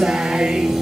say